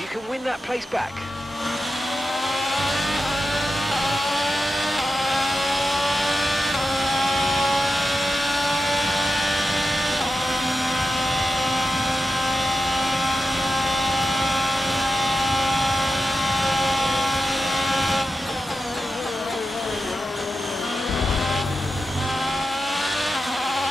you can win that place back.